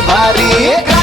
भारी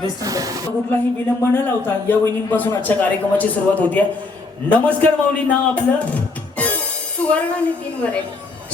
वेस्टर्न कुठलाही विलंब न लावता या वहिनींपासून आजच्या कार्यक्रमाची सुरुवात होते नमस्कार माऊली नाव आपलं? सुवर्ण नितीन वरे.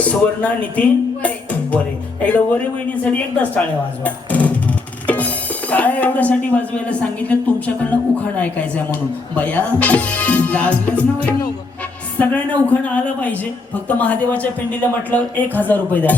सुवर्णा नितीन वरे. एकदा वरे वहिनीसाठी एकदाच टाळ्या वाजवा. टाळ्या एवढ्यासाठी वाजवायला सांगितलं तुमच्याकडनं उखाण ऐकायचंय म्हणून. बया लाजलंच ना वहिनी सगळ्यांना उखाण आलं पाहिजे. फक्त महादेवाच्या पिंडीला म्हटलं एक हजार रुपये द्या.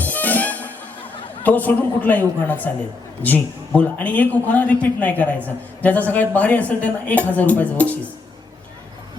तो सोडून कुठलाही उखाणा चालेल. जी. बोला. आणि एक उखाणा रिपीट नाही करायचा. ज्याचा सगळ्यात भारी असेल त्यांना एक हजार रुपयाचं बक्षीस.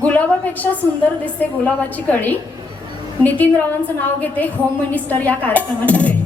गुलाबापेक्षा सुंदर दिसते गुलाबाची कळी. नितीन रावांचं नाव घेते होम मिनिस्टर या कार्यक्रमाच्या वेळी.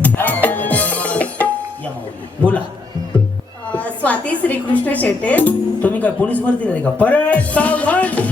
या माऊली. बोला. स्वाती श्रीकृष्ण शेटे. तुम्ही काय पोलीस भरती का? परत सावधान!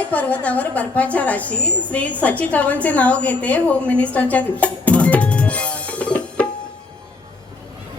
हिमालय पर्वतावर बर्फाच्या राशी. श्री सचिन रावांचे नाव घेते होम मिनिस्टरच्या दिवशी.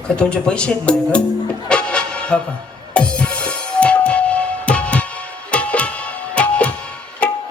का तुमचे पैसे आहेत माझ्याकडे? हा का?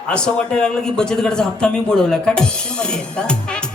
असं वाटायला लागलं की बचत गटाचा हप्ता मी बुडवला. का मध्ये आहेत का?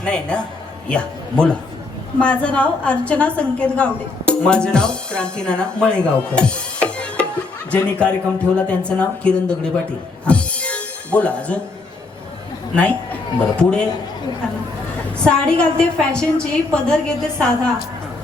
नाही ना? या बोला. माझं नाव अर्चना संकेत गावडे. माझं नाव क्रांती नाना मळेगावकर. ज्यांनी कार्यक्रम ठेवला त्यांचं नाव किरण दगडे पाटील. हा. बोला अजून. नाही? बरं पुढे? साडी घालते फॅशनची पदर घेते साधा.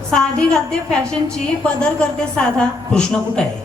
साडी घालते फॅशनची पदर करते साधा. कृष्ण कुठं आहे?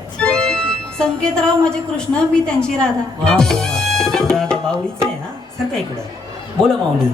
संकेतराव माझे कृष्ण मी त्यांची राधा. वा वा, वा. राधा आहे ना सारखा इकडं? बोला माऊली.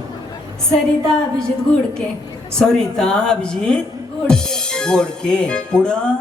सरिता अभिजित घोडके. सरिता अभिजित घोडके. गोडके पुढं?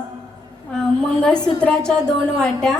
मंगळसूत्राच्या दोन वाट्या.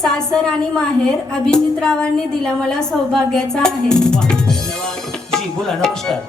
सासर आणि माहेर अभिजित रावांनी दिला मला सौभाग्याचा आहे. वा, धन्यवाद. जी बोला नमस्कार.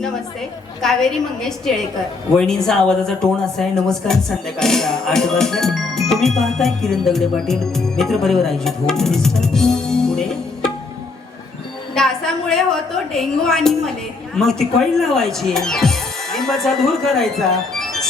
नमस्ते. कावेरी मंगेश टिळेकर. वहिनींचा आवाजाचा टोन असा आहे नमस्कार संध्याकाळच्या आठ वाजता तुम्ही पाहताय किरण दगडे पाटील मित्रपरिवार आयोजित होम मिनिस्टर पुढे? डासामुळे होतो डेंगू आणि मलेरिया. मग ती कॉईल लावायची. लिंबाचा धूर करायचा.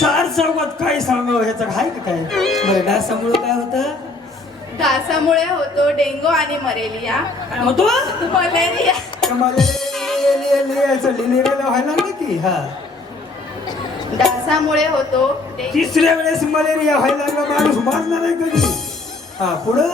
चार चौकात काय सांगावं ह्याचं आहे का काय? बरं डासामुळं काय होतं? डासामुळे होतो डेंगू आणि मलेरिया. काय होतो? मलेरिया. लिहिलेलं व्हायला लागलं की हा. डासामुळे होतो डेंगू. तिसऱ्या वेळेस मलेरिया व्हायला लागला माणूस मारणार आहे कधी? हा पुढं?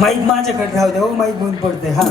माईक माझ्याकडे राहू दे हो माईक बंद पडते हा.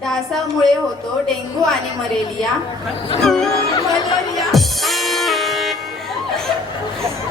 डासामुळे होतो डेंगू आणि मलेरिया. मलेरिया.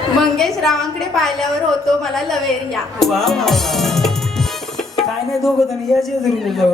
मंगेश रावांकडे पाहिल्यावर होतो मला लवेरिया. वा वा वा. काय नाही दोघं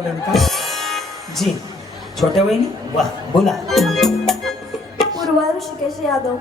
जण का जी छोट्या वहिनी वा बोला. पूर्वा ऋषिकेश यादव.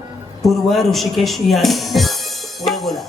पूर्वा ऋषिकेश या पुढे बोला.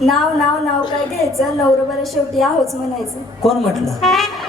नाव नाव नाव काय घ्यायचं? नवरोबाला शेवटी आहोच म्हणायचं. कोण म्हटलं?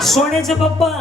सोन्याचे पप्पा.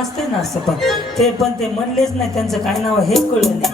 असते ना असं पण. ते पण ते म्हणलेच नाही त्यांचं काय नाव आहे हे कळलं नाही.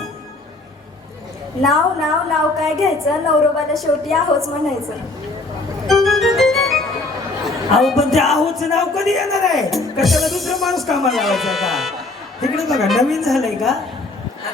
नाव नाव नाव काय घ्यायचं? नवरोबाला शेवटी आहोच म्हणायचं. अहो पण ते आहोचं नाव कधी येणार आहे? कशाला दुसरा माणूस कामाला लावायचा का तिकडे बघा नवीन झालंय का?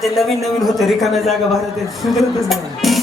ते नवीन नवीन होतं. रिकाम्या जागा भारत आहे, सुधरतच नाही.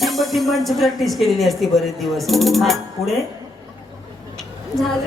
टिंब टिंबांची प्रॅक्टिस केलेली असते बरेच दिवस. हा पुढे? झालं.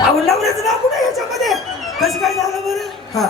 अहो नवऱ्याचं नाव कुठे याच्यामध्ये? कसं काय झालं बरं? हा.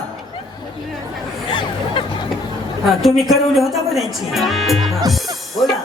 हा तुम्ही करवली होता का त्यांची? हा, बोला.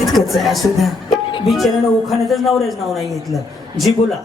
इतकंच आहे असू द्या. बिचाऱ्यानं उखाण्यातच नवऱ्याच नाव नाही घेतलं. जी बोला.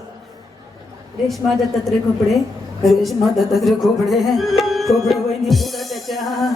रेश्मा दत्तात्रय कपडे रेशमा दत्तात्रय खोबडे खोबडे वहिनी पुढं त्याच्या.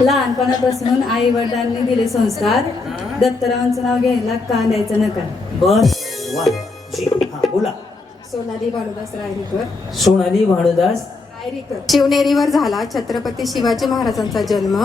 लहानपणापासून आई वडिलांनी दिले संस्कार. दत्तरावांचं नाव घ्यायला का द्यायचं नका? बस. वा जी. हा बोला. सोनाली भानुदास रायकर सोनाली भानुदास. शिवनेरीवर झाला छत्रपती शिवाजी महाराजांचा जन्म.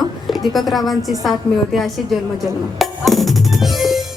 दीपकरावांची साथ मिळवते अशी जन्मजन्म.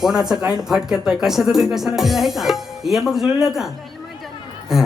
कोणाचं काय फाटक्यात पाय? कशाचं तरी कशाला मिळ आहे का? ये मग जुळलं का?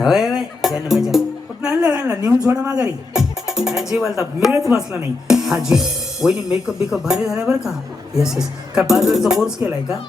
वय वय. जन्म जन्म कुठं आणलं आणलं? नेऊन सोडा माघारी. जीवाला मिळत बसला नाही. हा जी वहिनी मेकअप बिकअप भारी झाला बरं का? येस येस काय पार्लरचा कोर्स केलाय का?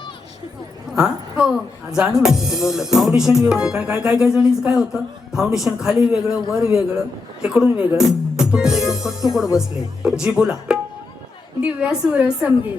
हा? हो. जाणून फाउंडेशन वेगळं काय काय काय काय जणीच काय होतं? फाउंडेशन खाली वेगळं वर वेगळं तिकडून वेगळं. तुमचं एकदम कट्टुकड बसले जी बोला. दिव्या सूरज समगीर.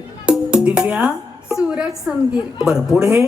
दिव्या? सूरज समगीर. बरं पुढे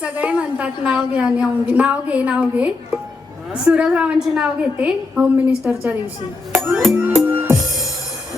सगळे म्हणतात नाव घ्या नाव घे नाव घे नाव घे. सूरजरावांचे नाव घेते होम मिनिस्टरच्या दिवशी.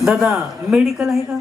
दादा मेडिकल आहे का?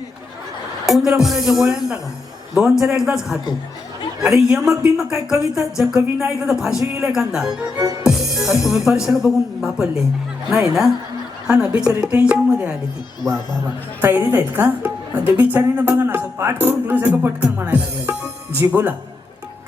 उंदर मराच्या गोळ्या आणता का? दोन चार एकदाच खातो. अरे यमक बिमक काय कविता ज्या कवी नाही तर फाशी कांदा काय तुम्ही परीक्षेला बघून बापडले. नाही ना? हा ना बिचारी टेन्शनमध्ये आली ती. वा वा वा. तयारीत आहेत का? ते बिचारीनं बघा ना असं पाठ करून तुला सगळं पटकन म्हणायला लागलं. जी बोला.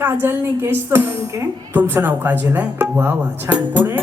काजल निकेश सोळंके तुमचं नाव काजल आहे? वा वा. छान. पुढे?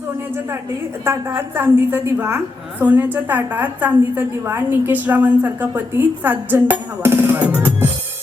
सोन्याच्या ताटी ताटात चांदीचा दिवा. सोन्याच्या ताटात चांदीचा दिवा. निकेश रावांसारखा पती सात जन्मी हवा.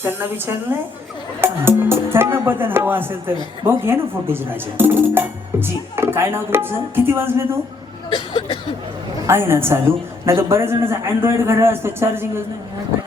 त्यांना विचारलंय? बदल हवा असेल तर. भाऊ घे ना फुटेज राजा. जी काय नाव तुमचं? किती वाजले तो? आहे ना चालू. नाही तर बऱ्याच जणांचा अँड्रॉइड घड्याळ असतो चार्जिंगच नाही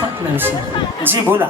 संपला विषय. जी बोला.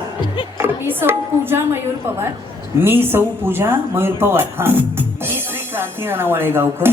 मी सौ पूजा मयूर पवार. मी सौ पूजा मयूर पवार. हा. मी श्री क्रांती नानावाळे गावकर.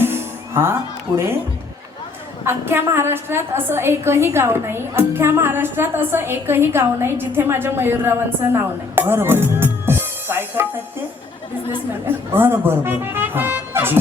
हा पुढे? अख्ख्या महाराष्ट्रात असं एकही गाव नाही. अख्ख्या महाराष्ट्रात असं एकही गाव नाही जिथे माझ्या मयूररावांचं नाव नाही. बरं बरं. काय करतात ते? बिझनेसमॅन बरं बरं बरं. हां जी.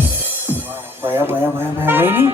बया बया बया बया बहिणी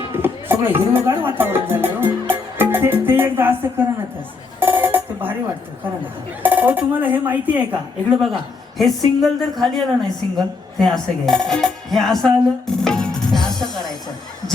सगळं हिरवगार वातावरण झालं हो. ते ते एकदा असं करा ना तसं. ते भारी वाटतं करा ना. हो तुम्हाला हे माहिती आहे का? इकडे बघा. हे सिंगल जर खाली आलं नाही सिंगल ते असं घ्यायचं. हे असं आलं ते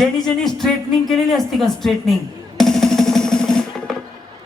ज्यांनी ज्यांनी स्ट्रेटनिंग केलेली असते का स्ट्रेटनिंग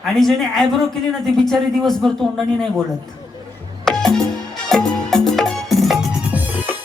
आणि ज्याने आयब्रो केली ना ते बिचारे दिवसभर तोंडाने नाही बोलत.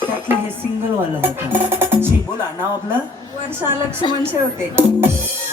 त्यातलं हे सिंगल वाला होतं. जी बोला नाव आपलं? वर्षा लक्ष्मण शेवते.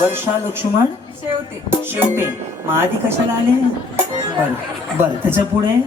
वर्षा लक्ष्मण शेवते. शेवटे मग आधी कशाला आले? बर बर त्याच्या पुढे?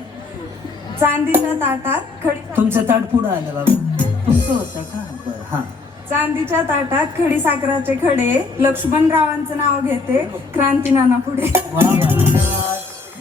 चांदीच्या ताटात खडी तुमचं ताट पुढं आलं बाबा. तुमचं होतं का? बरं हां. चांदीच्या ताटात खडी साखराचे खडे. लक्ष्मणरावांचं नाव घेते. क्रांती नाना पुढे.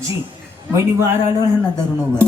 जी बहिणी वार आल्यावर ह्यांना धरून उभं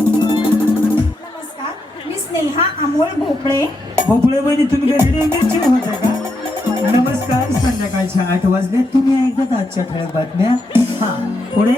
नमस्कार मी स्नेहा अमोल भोपळे. भोपळे बहिणी तुम्ही मिरची होता का? नमस्कार संध्याकाळच्या आठ वाजले. तुम्ही ऐकत आजच्या ठळक बातम्या? हा पुढे?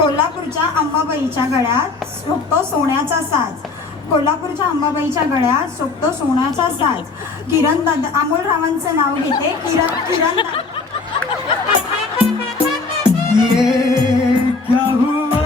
कोल्हापूरच्या अंबाबाईच्या गळ्यात सोपतो सोन्याचा साज. कोल्हापूरच्या अंबाबाईच्या गळ्यात सोपतो सोन्याचा साज. किरण दादा अमोल रावांचं नाव घेते किरण किरण दा- ये क्या हुआ?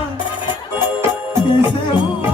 कैसे हुआ?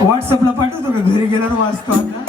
व्हॉट्सअपला पाठवतो का? घरी गेल्यावर वाचतो आता.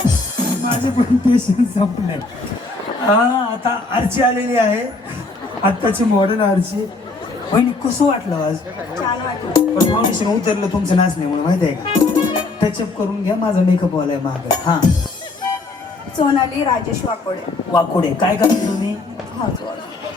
माझे पण पेशन्स संपले. हा आता आरची आलेली आहे. आत्ताची मॉडर्न आरची. बहिणी कसं वाटलं आज? पण फाउंडेशन उतरलं तुमचं नाचण्यामुळे माहिती आहे का? टचअप करून घ्या माझा मेकअप वाला आहे महाग हा. सोनाली राजेश वाकोडे. वाकोडे. काय करता तुम्ही?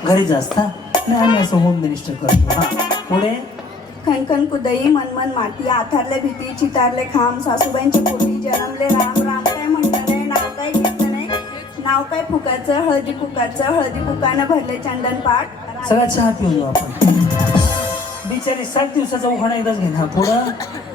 घरीच असता नाही आम्ही असं होम मिनिस्टर करतो. हा. पुढे? खनखन कुदई मनमन माती आथारले भीती चितारले खांब सासूबाईंच्या पोटी जन्मले राम राम काय म्हणलं नाही नाव काय घेतलं नाही नाव काय फुकाचं हळदी फुकाचं हळदी फुकानं भरले चंदन पाठ. सगळा चहा पिऊन जाऊ आपण. बिचारी सात दिवसाचा उखाणा एकदाच घेईन. हा पुढं?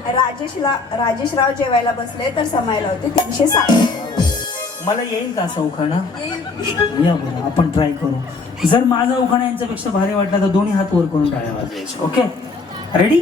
राजेशला राजेशराव जेवायला बसले तर समायला होते. तीनशे सात मला येईल का असा उखाणा? या बरं आपण ट्राय करू. जर माझा उखाणा यांच्यापेक्षा भारी वाटला तर दोन्ही हात वर करून टाळ्या वाजवायचे ओके रेडी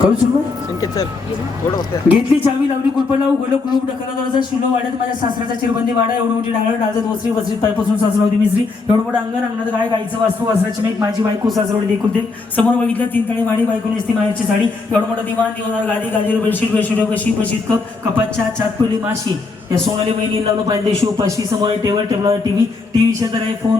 करू सुरुवात घेतली चावी लावली कुलपला उघडलं कुलूप ढकला दरवाजा शिलो वाड्यात माझ्या सासऱ्याचा चिरबंदी वाडा एवढी मोठी डांगळ डाळजत वसरी वसरीत पायपासून सासरा होती मिसरी एवढं मोठं अंगण अंगणात काय गायचं वास्तू वासराची मेक माझी बायको सासरवडी देखून ते समोर बघितलं तीन काळी वाडी बायको नेसती माहेरची साडी. एवढं मोठं दिवाण दिवणार गादी गादीवर बेडशीट बेडशीट बशी बशीत कप कपात चहा चात पहिली माशी. या सोनाली बहिणी लावलं पाहिजे शिव पाशी समोर आहे टेबल टेबलावर टीव्ही टीव्ही शेजार आहे फोन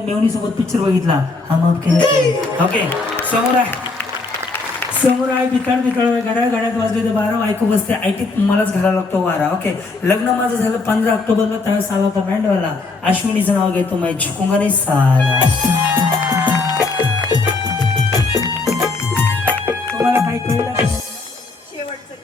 मेवणी सोबत पिक्चर बघितला. हा मग ओके. समोर आहे. समोर आहे बिताड बिताड घड्याळ घड्यात वाजले ते बारा ऐकू बसते. ऐटीत मलाच घालावा लागतो वारा ओके लग्न माझं झालं पंधरा ऑक्टोबरला त्यावेळेस आला होता बँडवाला अश्विनीचं नाव घेतो माहिती झुकूंगा नाही साला. तुम्हाला कळलं? शेवटचं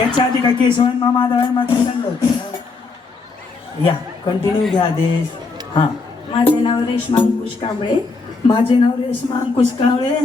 याच्या आधी का केशवन मामा दवाई चाललं या कंटिन्यू घ्या आदेश. हा. माझे नाव रेश्मा अंकुश कांबळे. माझे नाव रेश्मा अंकुश कावळे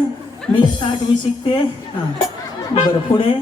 मी इयत्ता आठवी शिकते. हा. बरं पुढे?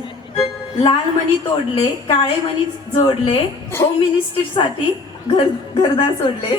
लाल मणी तोडले काळे मणी जोडले होम मिनिस्टरसाठी घर घरदार सोडले.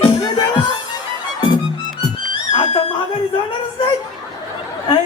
आता माघारी जाणारच नाही.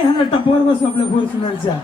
ह्याला टपवर बसू आपल्या फॉर्च्युनरच्या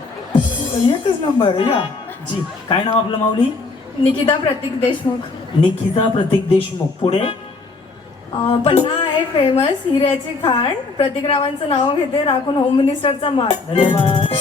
एकच नंबर आहे, या. जी काय नाव आपलं माऊली? निकिता प्रतीक देशमुख. निकिता प्रतीक देशमुख. पुढे? अं, पन्ना फेमस हिऱ्याची खाण. प्रतीक रावांचं नाव घेते राखून होम मिनिस्टरचा मान धन्यवाद.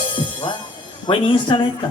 वा. वहिनी इन्स्टाला आहेत का?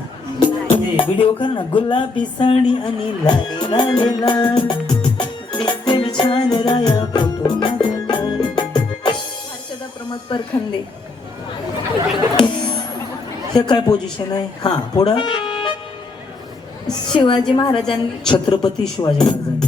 ते व्हिडिओ कर ना. गुलाबी साडी आणि लाली लाली लाल. दिसते मी छान राया फोटो हर्षदा प्रमोद परखंदे. हे काय पोझिशन आहे? हा पुढं. शिवाजी महाराजांनी छत्रपती शिवाजी महाराजांनी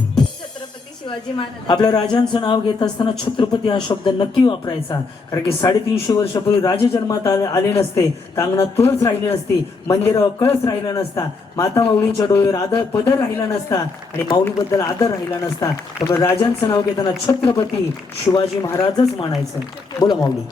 शिवाजी महाराज. आपल्या राजांचं नाव घेत असताना छत्रपती हा शब्द नक्की वापरायचा. कारण की साडेतीनशे वर्षापूर्वी राजे जन्मात आले नसते. तर अंगणात तुळस राहिली नसती. मंदिरावर कळस राहिला नसता. माता माऊलींच्या डोळ्यावर आदर पदर राहिला नसता. आणि माऊलीबद्दल आदर राहिला नसता. त्यामुळे राजांचं नाव घेताना छत्रपती शिवाजी महाराजच मानायचं. बोला माऊली.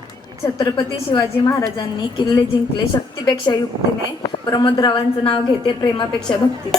छत्रपती शिवाजी महाराजांनी किल्ले जिंकले शक्तीपेक्षा युक्तीने. प्रमोदरावांचं नाव घेते प्रेमापेक्षा भक्ती.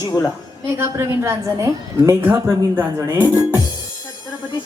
जी बोला. मेघा प्रवीण रांजणे. मेघा प्रवीण रांजणे. छत्रपती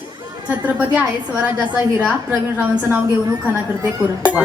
छत्रपती आहे स्वराज्याचा हिरा. प्रवीण रावांचं नाव घेऊन उखाणा करते कुर. वा.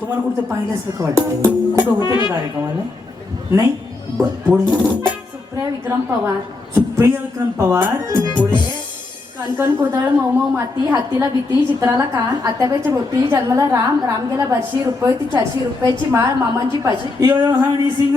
तुम्हाला कुठं पाहिल्यासारखं वाटतं कुठं होतं का कार्यक्रमाला? नाही? बर पुढे. सुप्रिया विक्रम पवार. सुप्रिया विक्रम पवार. पुढे. कणकण कुदळ मऊ माती हातीला भीती चित्राला कान आत्याबाईच्या भोवती जन्माला राम राम गेला बारशे रुपये ती चारशे रुपयाची माळ मामांची पाचशे. सिंग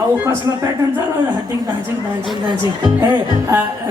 अहो कसला पॅटर्न चालू हाटिंग डान्सिंग डान्सिंग डान्सिंग ए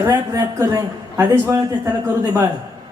रॅप रॅप कर रे आदेश बाळ ते त्याला करू दे बाळ.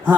हा.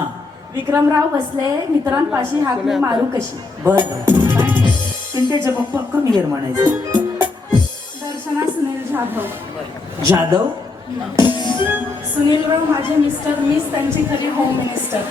विक्रमराव बसले मित्रांपाशी हाक मी मारू कशी? बर बर. पिंट्याच्या पप्पा कमी गेर म्हणायचं. दर्शना सुनील जाधव. जाधव? सुनीलराव माझे मिस्टर मीच त्यांची खरी होम मिनिस्टर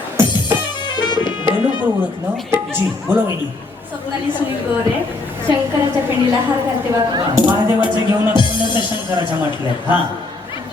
लय लवकर ओळखलं जी बोला वहिनी. स्वप्नाली सुनील गोरे शंकराच्या पिंडीला हार घालते बघा. महादेवाच्या घेऊन पुण्याच्या शंकराच्या म्हटलंय. हा.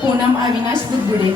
पूनम अविनाश बुद्धुडे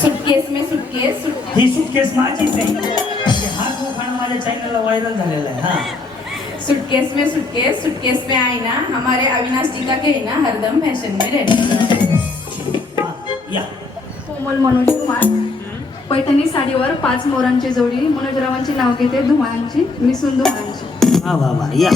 सुटकेस में सुटकेस सुट ही सुटकेस माझीच आहे. म्हणजे हा खाणं माझ्या चॅनलला व्हायरल झालेला आहे. हा. सुटकेस में सुटकेस सुटकेस में आईना हमारे अविनाश जी का कहना हरदम फैशन में रहना हा. या. कोमल मनोज कुमार. पैठणी साडीवर पाच मोरांची जोडी मनोजरावांची नाव घेते धुमाळांची मिसून धुमाळांची. वा वा वा या.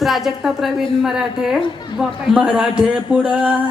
प्राजक्ता प्रवीण मराठे मराठे पुढं.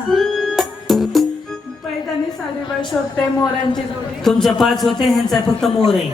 पैठणी साडीवर शोधते मोरांची जोडी. तुमच्या पाच होते ह्यांचा फक्त मोर. आहे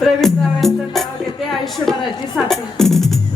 प्रवीण रावांचं नाव घेते आयुष्यभराची साथी.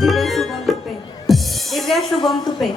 दिव्या शुभम तुपे. दिव्या शुभम तुपे.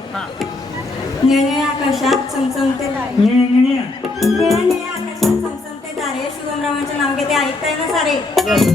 निळ्या आकाशात चमचमते तारे निळ्या निळ्या आकाशात चमचमते तारे शुभमरावांचे नाव घेते ऐकताय ना सारे?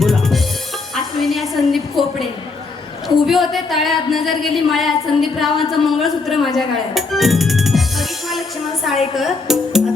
बोला. अश्विनी संदीप खोपडे उभी होते तळ्यात नजर गेली मळ्यात. संदीप रावांचं मंगळसूत्र माझ्या गळ्यात. करिश्मा लक्ष्मण साळेकर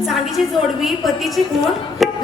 चांदीची जोडवी पतीची खूण.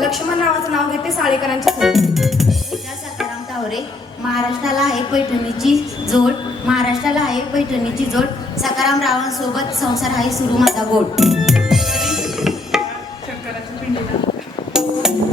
लक्ष्मण नावाचं नाव घेते साळेकरांची सकाराम तावरे महाराष्ट्राला आहे पैठणीची जोड. महाराष्ट्राला आहे पैठणीची जोड. सकाराम रावांसोबत संसार आहे सुरू माझा गोड.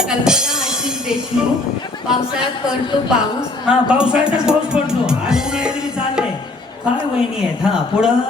कल्पना आशिष देशमुख. पावसाळ्यात पडतो पाऊस. हा पावसाळ्यातच पाऊस पडतो. आज उन्हाळ्यात बी चाललंय. काय वहिनी आहेत हा पुढं?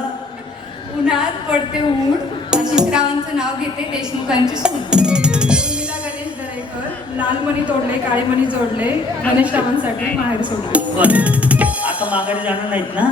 उन्हाळ्यात पडते ऊन. आशिष रावांचं नाव घेते देशमुखांची सून. उर्मिला गणेश दरेकर लाल मणी तोडले काळे मणी जोडले गणेश रावांसाठी माहेर सोडले. बरं. आता माघारी जाणार नाहीत ना?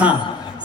हा.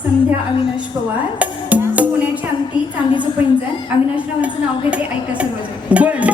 संध्या अविनाश पवार सोन्याची अंगठी चांदीचं पैंजण. अविनाश रावांचं नाव घेते ऐका सर्वजण. पण